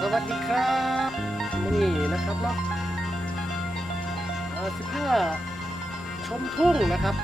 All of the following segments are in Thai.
สวัสดีครับนี่นะครับเนาะสิบห้าชมทุ่งนะครับ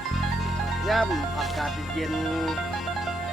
ย่ำอากาศเย็น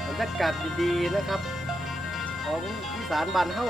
บรรยากาศดีๆนะครับ ของอีสานบ้านเฮ้า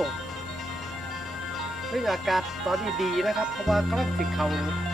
ซึ่งอากาศตอนนี้ดีนะครับ เพราะว่ากำลังสิเขา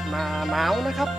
หนาหนาวนะครับ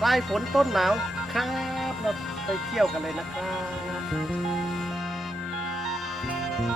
ปลายฝนต้นหนาวครับเราไปเที่ยวกันเลยนะครับ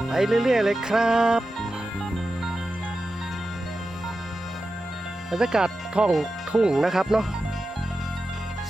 ไปเรื่อยๆเลยครับบรรยากาศท้องทุ่งนะครับเนาะ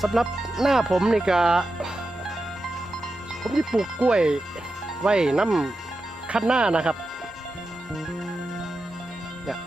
สำหรับหน้าผมนี่ก็ผมที่ปลูกกล้วยไว้น้ำคัดหน้านะครับเนี่ย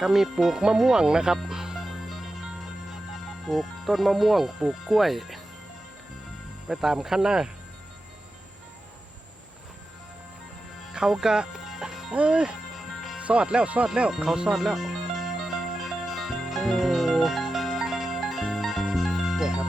ก็มีปลูกมะม่วงนะครับ ปลูกต้นมะม่วง ปลูกกล้วย ไปตามคันหน้า เขากะเอ้ยซอดแล้วซอดแล้ว เขาซอดแล้วโอ้เนี่ยครับ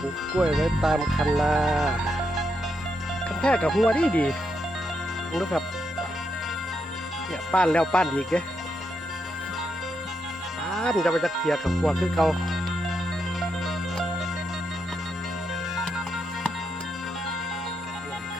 ปลูกกล้วยไว้ตามคันนาคันแท้กับหัวดีดีดูครับเนี่ยป้านแล้วป้านอีกเด้ป้านจะไปจะเทียกับหัวคือเขา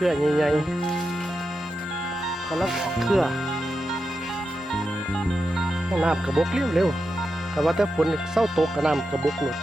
รือใหญ่ๆกำลังออกเครือน้ำกระบกเร็วๆแต่ว่าถ้าฝนเศร้าตกกระน้ำกระบกหลุด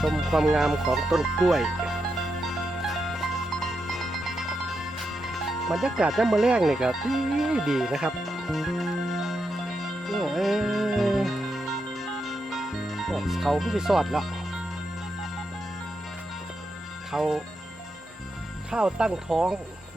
ชมความงามของต้นกล้วยบรรยากาศจะมาแรงนี่ก็ดีดีนะครับเนี่ยเอ้ยเขาพี่สอดแล้วเขา ข้าวตั้งท้อง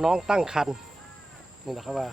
น้องตั้งคันนี่นะครับว่า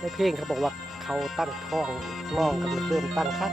ในเพลงเขาบอกว่าเขาตั้งท้องน้องกับเริ่มตั้งคัน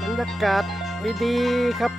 บรรยากาศดีๆครับ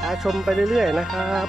พาชมไปเรื่อยๆนะครับ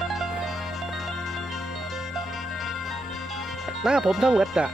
หน้าผมทั้งหมดอะ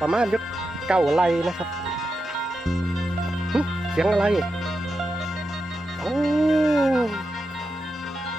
ประมาณยกเก้าไรนะครับ สียงอะไรโอ้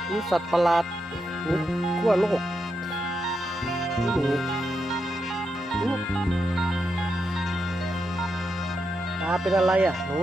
มีสัตว์ประหลาดมีทั่วโลกนี่นี่ตาเป็นอะไรอะหนู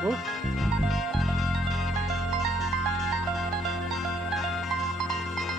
หนู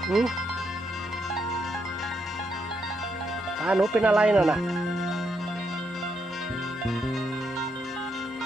หนูตาหนูเป็นอะไรน่ะน่ะ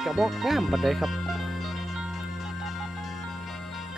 กระบอกงามบัดใดครับ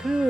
คือ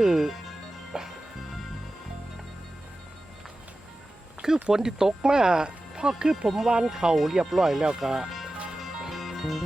คือฝนที่ตกมาพอคือผมวานเข่าเรียบร้อยแล้วก็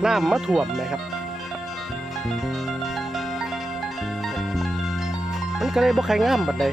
น้ำมาท่วมนะครับ มันก็เลยบ่ใครงามบัดใด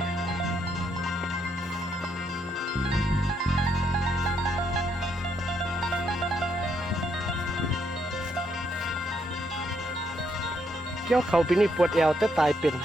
กี่ยวเขาปีนี้ปวดแอวแต่ตายเป็น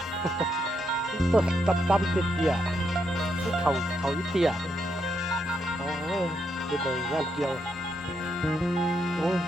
ต้นตับตั้มเตี้ยๆเขาเขาอีเตี้ยโอ้ยเป็นไปงานเกี่ยวโอ้ย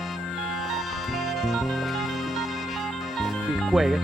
ปีกล้วยกัน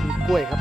ปีกล้วยครับ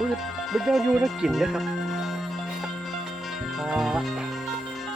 บืด บืดยอยูน่ากินเลยครับ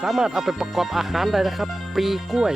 สามารถเอาไปประกอบอาหารได้นะครับ ปีกล้วย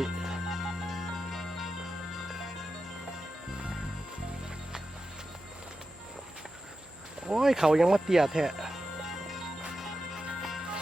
โอ้ยเขายังมาเตี้ยแท้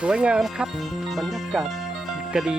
สวยงามครับ บรรยากาศก็ดี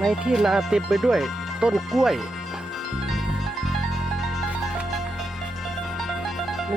ในที่นาเต็มไปด้วยต้นกล้วย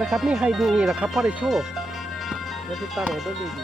นะครับนี่ให้ดูนี่นะครับพ่อได้โชว์แล้วที่ตั้งไว้ด้วยดีๆ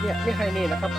เนี่ยนี่ให้นี่นะครับ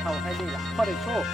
เขาให้นี่แหละพ่อได้โชว์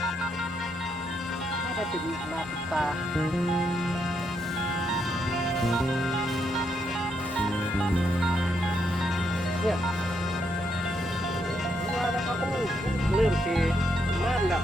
ถ้าได้เป็นาปิดตาเนี่ยนี่นะครับก็เริ่มสีม่านแล้ว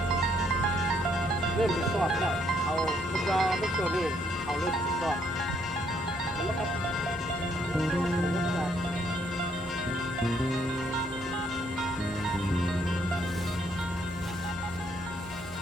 เริ่มสีสอบแล้ว เอาลูกตัวนี้เอาเริ่มสีสอบเห็นไหมครับ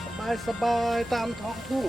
สบายสบายตามท้องทุ่ง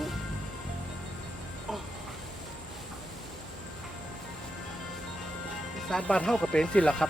สารบานเฮาก็เป็นสิล่ะครับ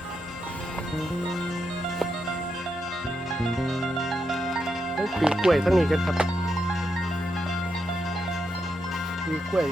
เฮ้ปีกล้วยทั้งนี้กันครับีกล้วย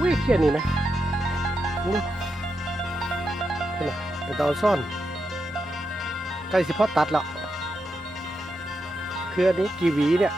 อุ้ยเขียนนี่ไหมนี่เนไงเป็นดาวซ่อนใกล้สิพอตัดแล้วคืออันนี้กี่หวีเนี่ย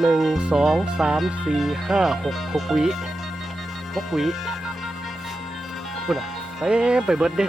หนึ่งสองสามสี่ห้าหกหกหวีหกหวีคุณอะเต็มไปเบิดเด้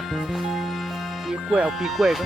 ปีกล้วยเอาปีกล้วยก็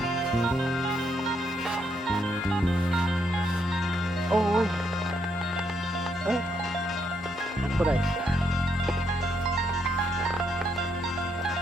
บ่ได้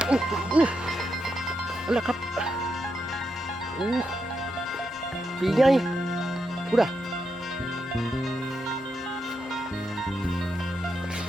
อื้ออื้อเอาละครับอู้ปีใหญ่พูดอะ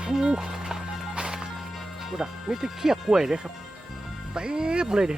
อู้พูดอะมีแต่เขี้ยกล้วยเลยครับเต็มเลยเด็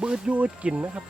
บืดอยูดกินนะครับ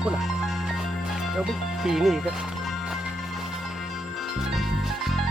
พูดน่ะแล้วปีนี้ก็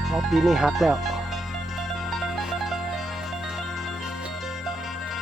เอาปีนี้หักแล้ว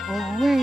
โอ้ย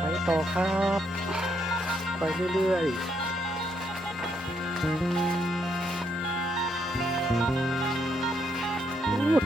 ไปต่อครับ ไปเรื่อยๆ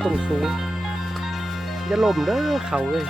ต้นสูงอย่าล่มเด้อเขาเลย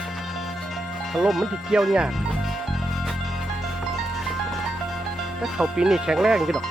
ถ้าล่มมันติเกี่ยวยากถ้าเขาปีนี้แข็งแรงจังดอก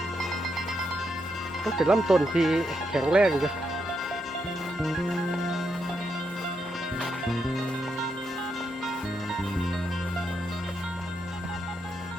ต้องเป็นลำต้นที่แข็งแรงจ้ะ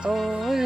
โอ้ย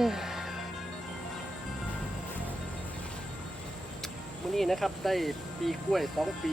วันนี้นะครับได้ปีกล้วยสองปี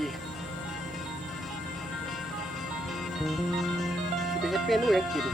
เฮ็ดเมนูหยังกิน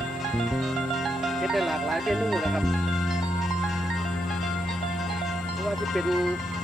เฮ็ดได้หลากหลายเมนูนะครับไม่ว่าจะเป็น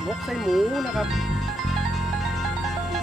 มกไส้หมูนะครับ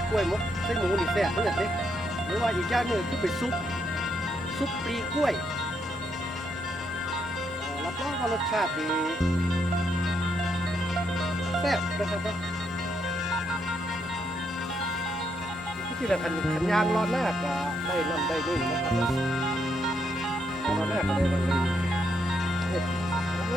กล้วยมกไส้หมูนี่แซ่บเหมือนกันเด้หรือว่าอีกอย่างหนึ่งคือเป็นซุปซุปปลีกล้วยรับรองว่ารสชาติดีแซ่บนะครับ ที่ละทันขันยางรอหน้าก็ได้น้ำได้นี่นะครับรอหน้าก็ได้นำได้นี่โอ้โห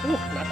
โอ้โหหนัก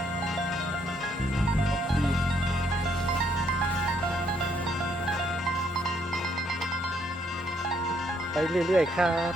ไปเรื่อยๆครับ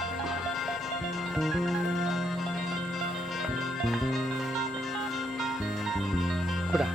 คุณอะ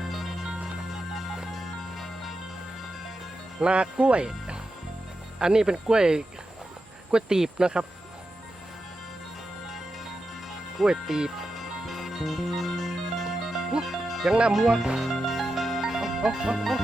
นากล้วย อันนี้เป็นกล้วยกล้วยตีบนะครับ กล้วยตีบยังน้ำมัวเอาเอาเอาเอา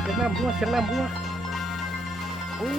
เสียงน้ำมัวเสียงน้ำมัวอุ้ย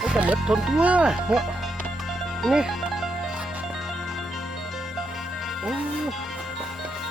มันจะหมดทนตัวหัวนี่โอ้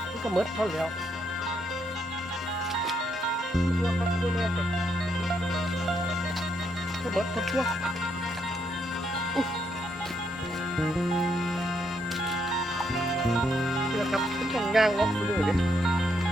มันก็หมดเท่าแล้วตัวครับตัวแรกเลย ก็เบิดทับตัวนี่แหละครับเป็นต้องย่างเลาะตัวมือเนี่ย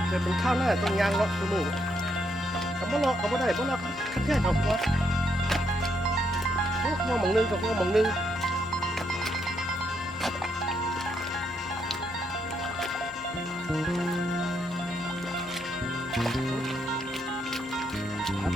เกิดเป็นข้าวหน้าต้องย่างเลาะตัวมือคำว่าเลาะคำว่ได้เพราะเลาะคัดแค่เขาหัวโอ้หัวหมองนึงกับหัวหมองนึง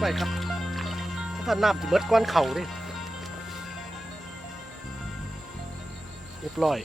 ไปครับ ถ้าน้ำจะเบิดก้อนเข่าดิเรียบร้อย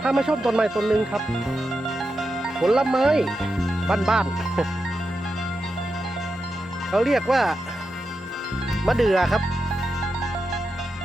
ถ้ามาชมต้นไม้ต้นหนึ่งครับ ผลไม้บ้านๆเขาเรียกว่ามะเดื่อครับ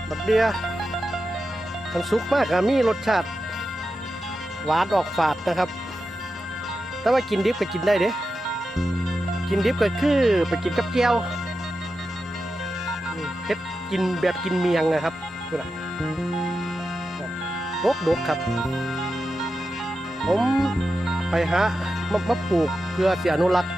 บักเดียคันสุกมากอะมีรสชาติ หวานออกฝาดนะครับ แต่ว่ากินดิบก็กินได้เด้กินดิบก็คือไปกินกับแก้วเฮ็ดกินแบบกินเมียงนะครับดูนะดกดกครับ ผมไปหามามาปลูกเพื่อเสียอนุรักษ์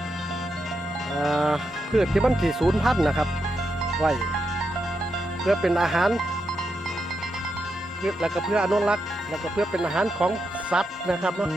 อ่าพืชที่มันสีสูญพันนะครับ ไว้เพื่อเป็นอาหารแล้วก็เพื่ออนุรักษ์ แล้วก็เพื่อเป็นอาหารของสัตว์นะครับเนาะ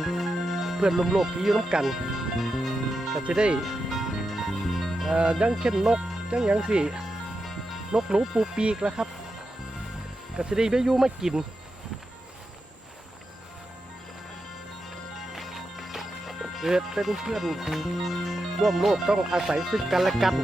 เพื่อนร่วมโลกที่อยู่น้ำกันก็จะได้เอ่ออยังเช่นนกยังหยังสินกหนูปูปีกแล้วครับ ก็จะได้ไปอยู่มากินเกิดเป็นเพื่อนร่วมโลกต้องอาศัยซึ่งกันและกัน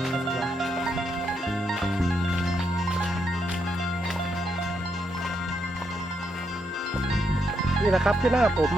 นี่นะครับที่หน้าผม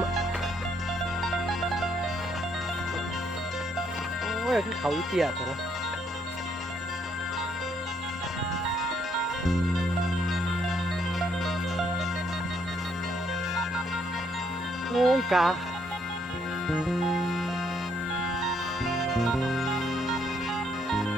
โอ้ยคือเขาอีเตียของโอ้ยกา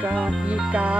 กาอีกา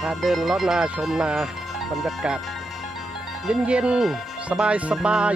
พาเดินลอดนาชมนาบรรยากาศเย็นๆ สบายสบาย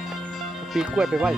ๆปีกล้วยไปไว้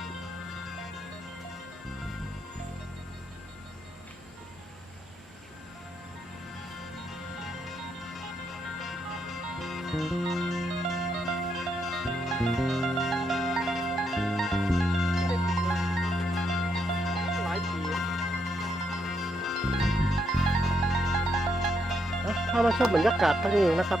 ถ้ามาชมบรรยากาศทั้งนี้นะครับ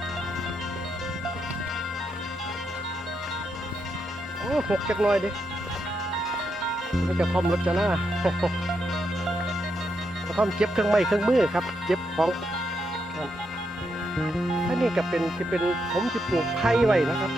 โอ้หกจักหน่อยดิมันจะพร้อมรถจะหน้ากระท่อมเจ็บเครื่องไม้เครื่องมือครับ เจ็บของนั่นถ้านี่ก็เป็นที่เป็นผมที่ปลูกไผ่ไว้นะครับ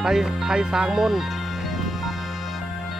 ไผ่ไผ่สางมน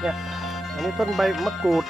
เนี่ยอันนี้ต้นใบมะกรูด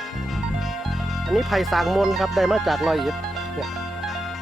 อันนี้ไผ่สางมนครับได้มาจากรอยเอ็ดเนี่ย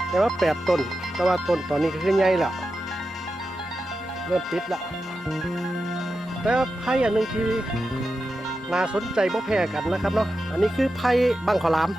ได้มาแปดต้น แต่ว่าต้นตอนนี้ก็คือใหญ่แล้วเริ่มติดแล้วแต่ว่าไผ่อันหนึ่งที่น่าสนใจพวกแพร่กันนะครับเนาะอันนี้คือไผ่บังขอลาม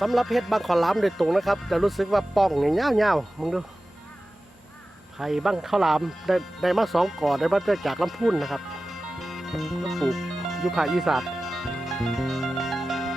สำหรับเพชรบังขอลามโดยตรงนะครับ จะรู้สึกว่าป้องเนี่ยเงาวๆมึงดูไผ่บังข้าวหลามได้ได้มาสองก่อได้มาจากลำพูนนะครับก็ปลูกยู่ภาคอีสาน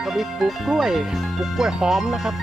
ก็มีปลูกกล้วยปลูกกล้วยหอมนะครับ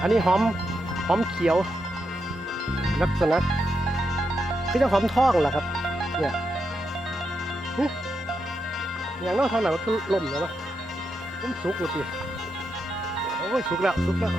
อันนี้หอมหอมเขียว ลักษณะคือจะหอมทองแหละครับ เนี่ยอย่างนอกทางไหนมันก็ล่มแล้วนะมันสุกแล้วสิโอ้ยสุกแล้วสุกแล้ว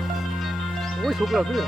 โอ้ยสุกแล้วพี่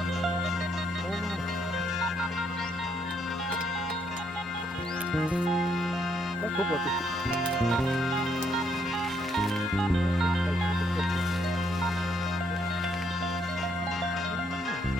โอ้มันสุกแล้วสิ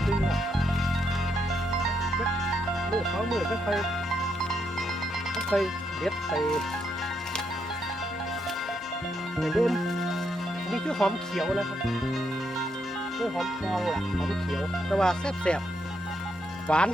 จริงอะมือเขามือก็ไปก็ไปเด็ดไปไปเดินนี่คือหอมเขียวนะครับคือหอมฟองล่ะหอมเขียว แต่ว่าแซ่บๆหวาน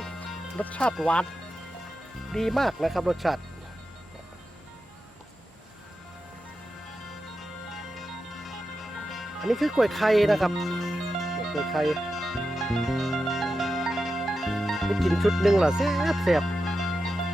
รสชาติหวานดีมากนะครับรสชาติอันนี้คือกล้วยไข่นะครับกล้วยไข่ ไปกินชุดหนึ่งเหรอแซ่บแซ่บ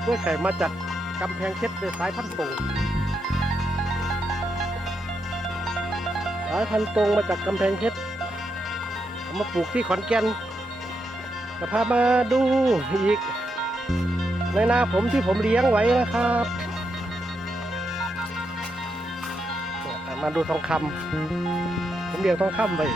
กล้วยไข่มาจากกำแพงเพชรเลยสายพันธุ์ตรงสายพันธุ์ตรงมาจากกำแพงเพชรเอามาปลูกที่ขอนแก่นจะพามาดูอีก ในนาผมที่ผมเลี้ยงไว้นะครับมาดูทองคำผมเลี้ยงทองคำไว้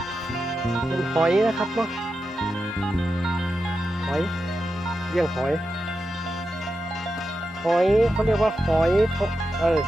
เป็นหอยนะครับเนาะ หอยเลี้ยงหอย หอยเขาเรียกว่าหอยทองเออ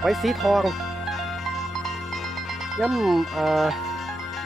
หอยสีทองย่ำอ่า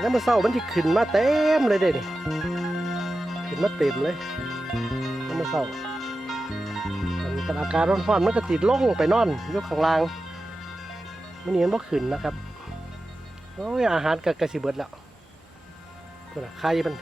ย่ำมือเศร้ามันที่ขึ้นมาเต็มเลยเด้นี่ขึ้นมาเต็มเลยย่ำมือเศร้าแต่อากาศร้อนๆมันก็ติดล่งไปนอนยกข้างล่างไม่เนียนบ่ขึ้นนะครับโอ้ยอาหารกะกระสิเบิดแล้วพุ่นน่ะไข่มัน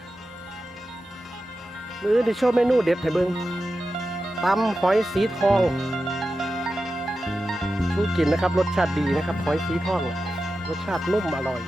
มือดิโชว์เมนูเด็ดให้เบิงตำหอยสีทองชูกินนะครับ รสชาติดีนะครับ หอยสีทอง รสชาตินุ่มอร่อย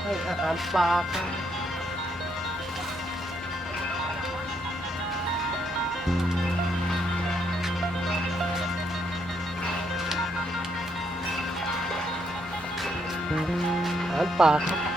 ให้อาหารปลาครับ อ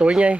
ตัวใหญ่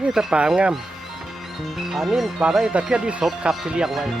นี่ตะปลางามปลานี่ปลาได้ตะเพียนที่ศพครับที่เลี้ยงไว้นี่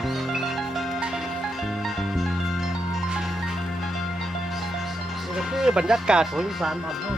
คือบรรยากาศของอีสานบ้านเรา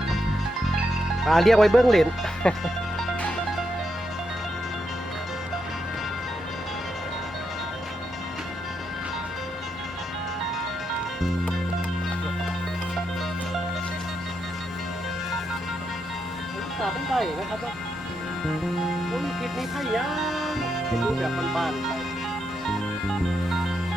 ปลาเรียกไว้เบื้องเหรน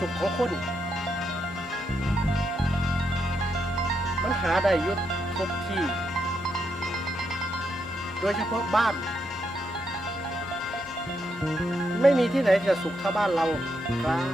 สุขของคน มันหาได้อยุดทุกที่ โดยเฉพาะบ้าน ไม่มีที่ไหนจะสุขเท่าบ้านเราครับ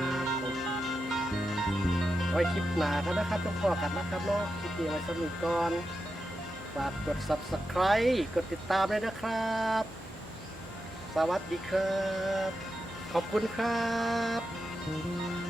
ไว้คลิปหนากันนะครับต้องพอกันนะครับเนาะคลิปนี้ไว้สนุกก่อนฝากกด subscribe กดติดตามด้วยนะครับ สวัสดีครับ ขอบคุณครับ